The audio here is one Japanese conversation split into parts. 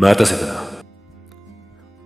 待たせたな。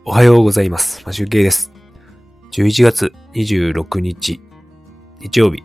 おはようございます。マシュケイです。11月26日、日曜日、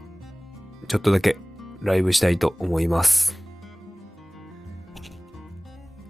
ちょっとだけライブしたいと思います。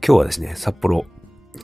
今日はですね、札幌、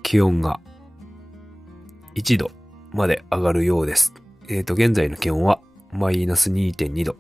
気温が1度まで上がるようです。えっ、と、現在の気温はマイナス2.2度。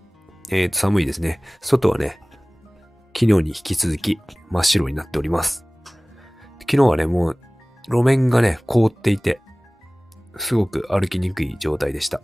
えっ、と、寒いですね。外はね、昨日に引き続き真っ白になっております。昨日はね、もう路面がね、凍っていて、すごく歩きにくい状態でした。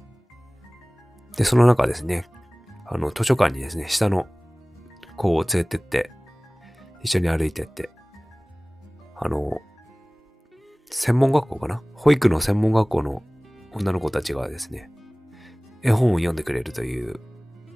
で、その中ですね、あの、図書館にですね、下の子を連れてって、一緒に歩いてって、あの、専門学校かな？保育の専門学校の女の子たちがですね、絵本を読んでくれるという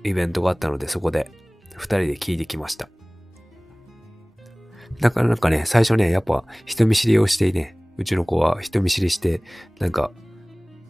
イベントがあったので、そこで二人で聞いてきました。なからなんかね、最初ね、やっぱ人見知りをしてね、うちの子は人見知りして、なんか、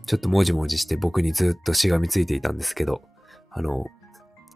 ちょっともじもじして僕にずっとしがみついていたんですけど、あの、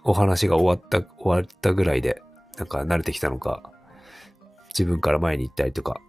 お話が終わった、終わったぐらいで、なんか慣れてきたのか、自分から前に行ったりとか、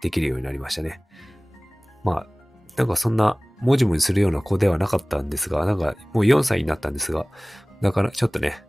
できるようになりましたね。まあ、なんかそんな、もじもじするような子ではなかったんですが、なんかもう4歳になったんですが、だからちょっとね、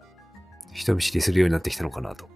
人見知りするようになってきたのかなと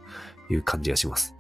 いう感じがします。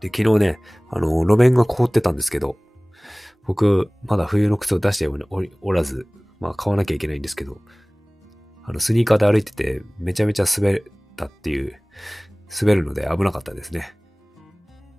で、昨日ね、あの、路面が凍ってたんですけど、僕、まだ冬の靴を出しておらず、まあ買わなきゃいけないんですけど、あの、スニーカーで歩いてて、めちゃめちゃ滑ったっていう、滑るので危なかったですね。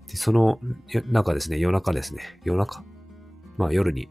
で、その中ですね、夜中ですね、夜中？まあ夜に、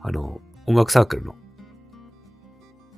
あの、音楽サークルの、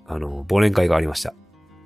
あの、忘年会がありました。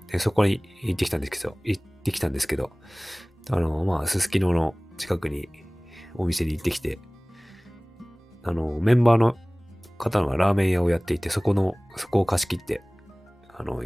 で、そこに行ってきたんですけど、行ってきたんですけど、あの、まあ、すすきのの近くにお店に行ってきて、あの、メンバーの方がラーメン屋をやっていて、そこの、そこを貸し切って、あの、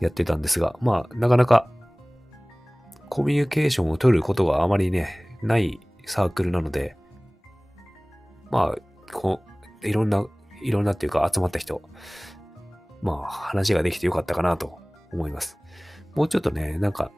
やってたんですが、まあ、なかなか、コミュニケーションを取ることがあまりね、ないサークルなので、まあ、こう、いろんな、いろんなっていうか集まった人、まあ、話ができてよかったかなと思います。もうちょっとね、なんか、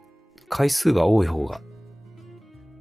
回数が多い方が、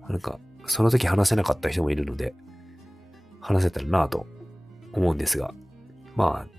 なんか、その時話せなかった人もいるので、話せたらなぁと思うんですが、まあ、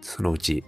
そのうち、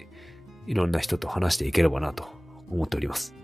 いろんな人と話していければなと思っております。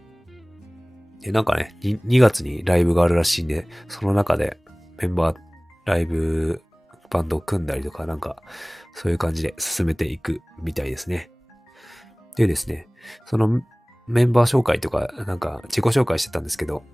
で、なんかね2、2月にライブがあるらしいんで、その中でメンバー、ライブ、バンドを組んだりとか、なんか、そういう感じで進めていくみたいですね。でですね、そのメンバー紹介とか、なんか自己紹介してたんですけど、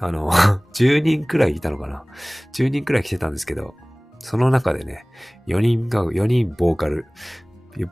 あの、10人くらいいたのかな ?10 人くらい来てたんですけど、その中でね、4人が、4人ボーカル、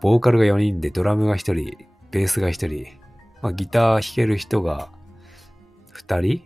ボーカルが4人で、ドラムが1人、ベースが1人、まあ、ギター弾ける人が2人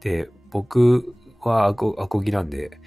で、僕はアコアコギなんで、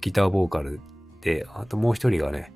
ギターボーカルで、あともう1人がね、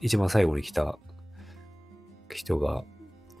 一番最後に来た人が、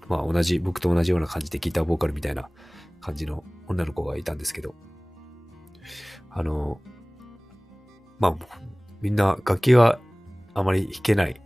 まあ同じ、僕と同じような感じでギターボーカルみたいな感じの女の子がいたんですけど、あの、まあ、みんな楽器があまり弾けない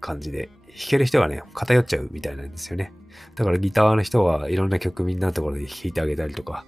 感じで、弾ける人がね、偏っちゃうみたいなんですよね。だからギターの人はいろんな曲みんなのところで弾いてあげたりとか、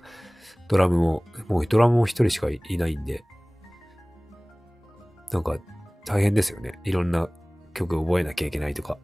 ドラムも、もうドラムも一人しかいないんで、なんか大変ですよね。いろんな曲覚えなきゃいけないとか。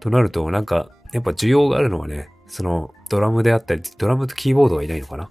となると、なんか、やっぱ需要があるのはね、そのドラムであったり、ドラムとキーボードはいないのかな？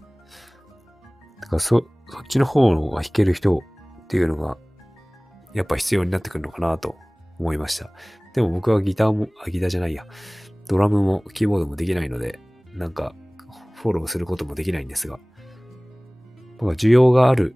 だからそ、そっちの方が弾ける人っていうのが、やっぱ必要になってくるのかなと思いました。でも僕はギターも、あ、ギターじゃないや。ドラムもキーボードもできないので、なんか、フォローすることもできないんですが、なんか需要がある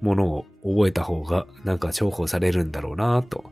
ものを覚えた方が、なんか重宝されるんだろうなと。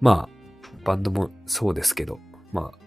まあ、バンドもそうですけど、まあ、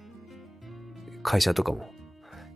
会社とかも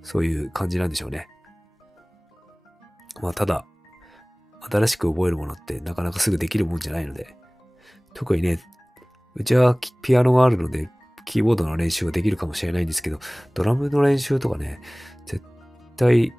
そういう感じなんでしょうね。まあ、ただ、新しく覚えるものってなかなかすぐできるもんじゃないので、特にね、うちはピアノがあるので、キーボードの練習はできるかもしれないんですけど、ドラムの練習とかね、絶対、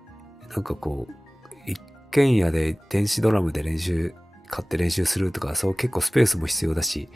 なんかこう、一軒家で電子ドラムで練習、買って練習するとか、そう結構スペースも必要だし、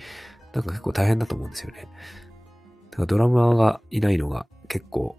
なんか結構大変だと思うんですよね。かドラマーがいないのが結構、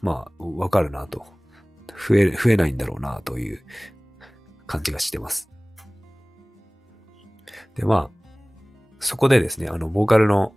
まあ、わかるなと増え、増えないんだろうなという感じがしてます。で、まあ、そこでですね、あの、ボーカルの、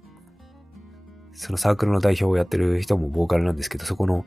そのサークルの代表をやってる人もボーカルなんですけど、そこの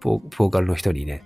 ボーカルの人にね、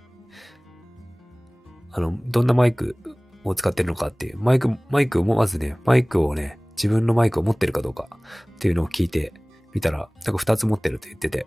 あの、どんなマイクを使ってるのかっていう、マイク、マイクをまずね、マイクをね、自分のマイクを持ってるかどうかっていうのを聞いてみたら、なんか二つ持ってるって言ってて、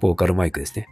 ボーカルマイクですね。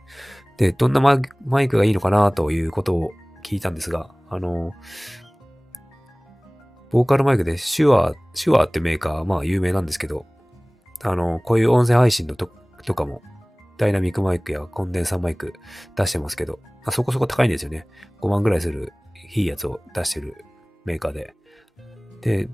で、どんなマイクがいいのかなということを聞いたんですが、あの、ボーカルマイクでシュア、シュアってメーカー、まあ有名なんですけど、あの、こういう音声配信のととかも、ダイナミックマイクやコンデンサーマイク出してますけど、まあ、そこそこ高いんですよね。5万ぐらいするいいやつを出してるメーカーで。で、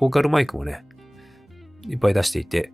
ボーカルマイクもね、いっぱい出していて、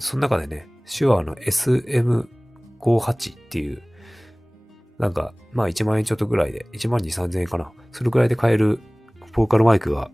その中でね、手話の SM58 っていう、なんか、まあ1万円ちょっとぐらいで、1万2、3000円かな。それぐらいで買えるボーカルマイクが、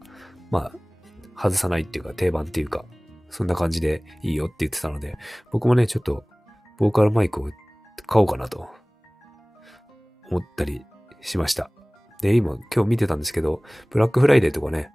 まあ、外さないっていうか定番っていうか、そんな感じでいいよって言ってたので、僕もね、ちょっと、ボーカルマイクを買おうかなと、思ったりしました。で、今、今日見てたんですけど、ブラックフライデーとかね、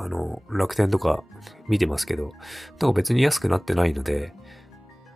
あの、楽天とか見てますけど、なんか別に安くなってないので、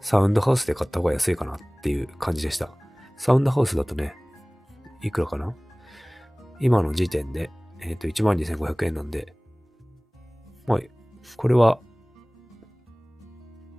サウンドハウスで買った方が安いかなっていう感じでした。サウンドハウスだとね、いくらかな？今の時点で、えっ、ー、と、12,500円なんで、まあ、これは、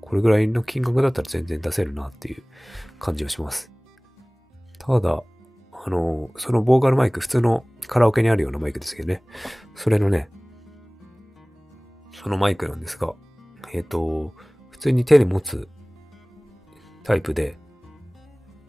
これぐらいの金額だったら全然出せるなっていう感じがします。ただ、あの、そのボーカルマイク、普通のカラオケにあるようなマイクですけどね。それのね、そのマイクなんですが、えっ、ー、と、普通に手に持つタイプで、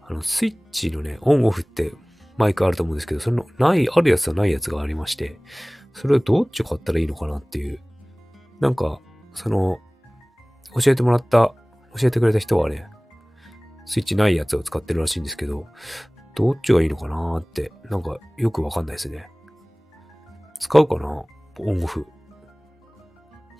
あの、スイッチのね、オンオフってマイクあると思うんですけど、その、ない、あるやつとないやつがありまして、それをどっち買ったらいいのかなっていう。なんか、その、教えてもらった、教えてくれた人はね、スイッチないやつを使ってるらしいんですけど、どっちがいいのかなーって、なんかよくわかんないですね。使うかな？オンオフ。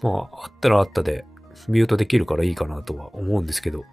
まあ、あったらあったで、ミュートできるからいいかなとは思うんですけど、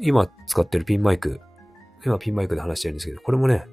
今使ってるピンマイク、今ピンマイクで話してるんですけど、これもね、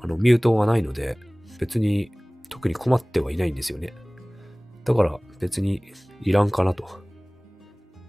あの、ミュートがないので、別に特に困ってはいないんですよね。だから別にいらんかなと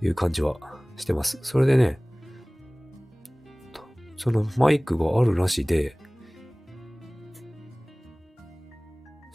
いう感じはしてます。それでね、そのマイクがあるらしで、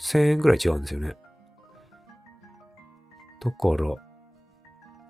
1000円ぐらい違うんですよね。だから、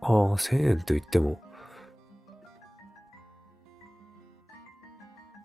ああ、1000円と言っても、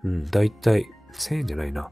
うん、だいたい1000円じゃないな。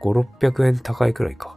5、600円高いくらいか。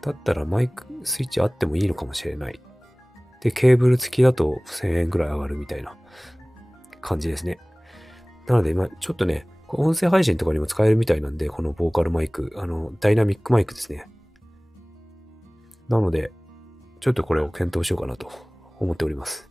だったらマイクスイッチあってもいいのかもしれない。で、ケーブル付きだと1000円ぐらい上がるみたいな感じですね。なので、まあ、ちょっとね、音声配信とかにも使えるみたいなんで、このボーカルマイク、あの、ダイナミックマイクですね。なので、ちょっとこれを検討しようかなと思っております。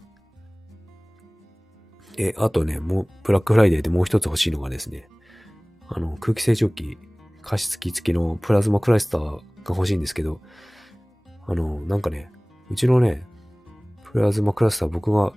え、あとね、もう、ブラックフライデーでもう一つ欲しいのがですね、あの、空気清浄機、加湿器付きのプラズマクラスターが欲しいんですけど、あの、なんかね、うちのね、プラズマクラスター僕が、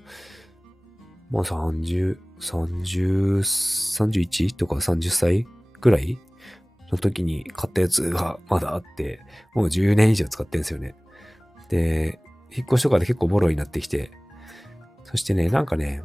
まあ30、30、31とか30歳ぐらいの時に買ったやつがまだあって、もう10年以上使ってるんですよね。で、引っ越しとかで結構ボロになってきて、そしてね、なんかね、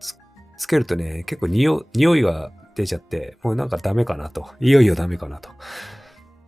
つつけるとね、結構匂匂いが出ちゃって、もうなんかダメかなと。いよいよダメかなと。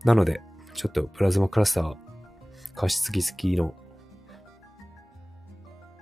なので、ちょっとプラズマクラスター加湿器付きの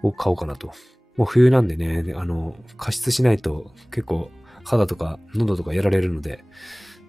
を買おうかなともう冬なんでね、あの、加湿しないと結構肌とか喉とかやられるので、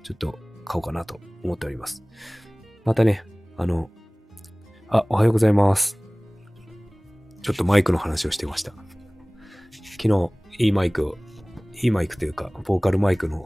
ちょっと買おうかなと思っております。またね、あの、あ、おはようございます。ちょっとマイクの話をしてました。昨日、いいマイクを、いいマイクというか、ボーカルマイクの、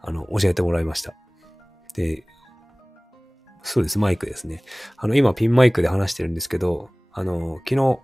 あの、教えてもらいました。で、そうです、マイクですね。あの、今ピンマイクで話してるんですけど、あの、昨日、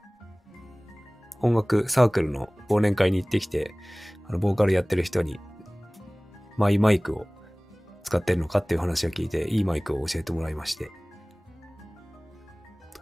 音楽サークルの忘年会に行ってきて、あの、ボーカルやってる人に、マイマイクを使ってるのかっていう話を聞いて、いいマイクを教えてもらいまして。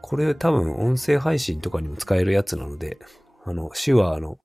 これ多分音声配信とかにも使えるやつなので、あの、手話の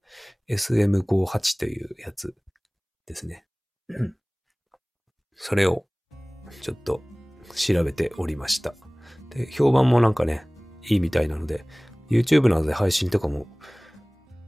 SM58 というやつですね。それをちょっと調べておりました。で、評判もなんかね、いいみたいなので、YouTube などで配信とかも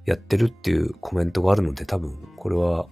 やってるっていうコメントがあるので、多分これは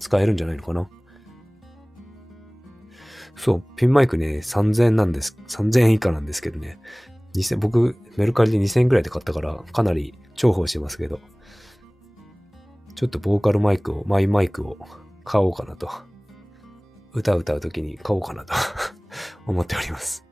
使えるんじゃないのかな。そう、ピンマイクね、3000円なんです。3000円以下なんですけどね。2000、僕、メルカリで2000円くらいで買ったから、かなり重宝してますけど、ちょっとボーカルマイクを、マイマイクを買おうかなと。歌歌う時に買おうかなと 思っております。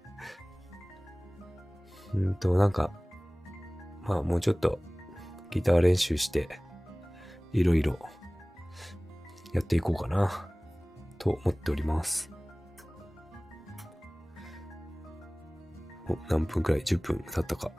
うんと、なんか、まあもうちょっとギター練習して、いろいろやっていこうかな、と思っております。何分くらい ?10 分経ったか。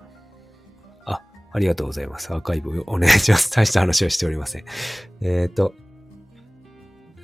あ、ありがとうございます。アーカイブをお願いします。大した話はしておりません。えっ、ー、と、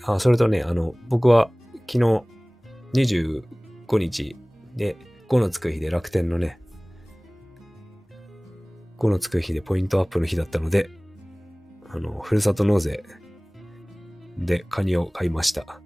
あ、それとね、あの、僕は昨日25日で5のつく日で楽天のね、5のつく日でポイントアップの日だったので、あの、ふるさと納税でカニを買いました。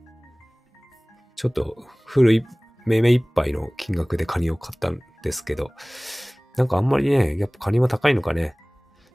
ちょっと古い、めめいっぱいの金額でカニを買ったんですけど、なんかあんまりね、やっぱカニは高いのかね。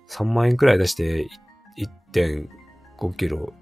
3万円くらい出して1.5キロ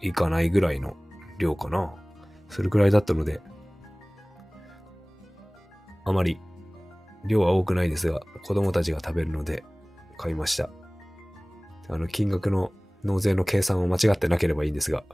いかないぐらいの量かな。それくらいだったので、あまり量は多くないですが、子供たちが食べるので買いました。あの、金額の納税の計算を間違ってなければいいんですが、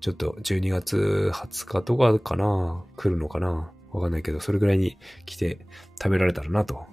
ちょっと12月20日とかかな来るのかなわかんないけど、それぐらいに来て食べられたらなと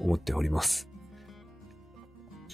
思っております。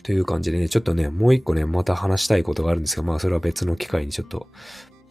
という感じでね、ちょっとね、もう一個ね、また話したいことがあるんですが、まあそれは別の機会にちょっと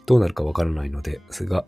どうなるかわからないのですが、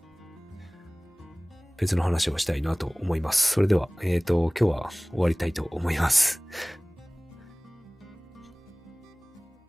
別の話をしたいなと思います。それでは、えっ、ー、と、今日は終わりたいと思います。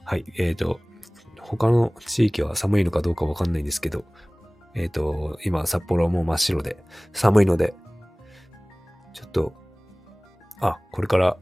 はい、えっ、ー、と、他の地域は寒いのかどうかわかんないんですけど、えっ、ー、と、今、札幌はもう真っ白で寒いので、ちょっと、あ、これから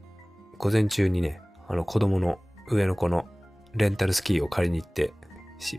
午前中にね、あの子供の上の子のレンタルスキーを借りに行って、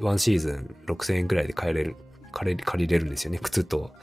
ワンシーズン6000円くらいで買えれる、借り借りれるんですよね。靴と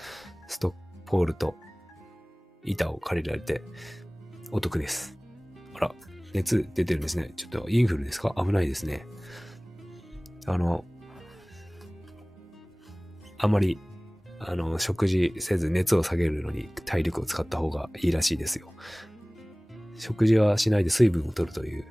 ストッポールと板を借りられてお得です。あら、熱出てるんですね。ちょっとインフルですか？危ないですね。あの、あまり、あの、食事せず熱を下げるのに体力を使った方がいいらしいですよ。食事はしないで水分を取るという。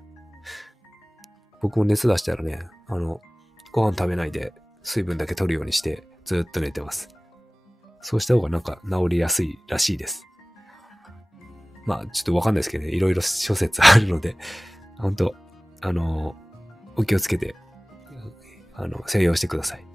僕も熱出したらね、あの、ご飯食べないで水分だけ取るようにしてずっと寝てます。そうした方がなんか治りやすいらしいです。まあ、ちょっとわかんないですけどね、いろいろ諸説あるので、本当あの、お気をつけて、あの、静養してください。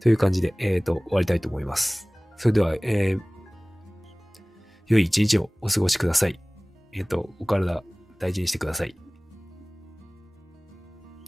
という感じで、えっ、ー、と、終わりたいと思います。それでは、えー、良い一日をお過ごしください。えっ、ー、と、お体大事にしてください。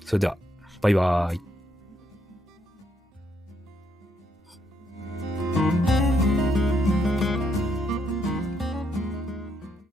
それでは、バイバーイ。